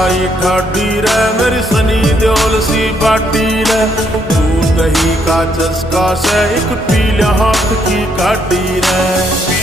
आई ठाडी रे, मेरी सनी देओल सी बाटी रे। तू दही का चस्का से एक पीला हाथ की काटी रे।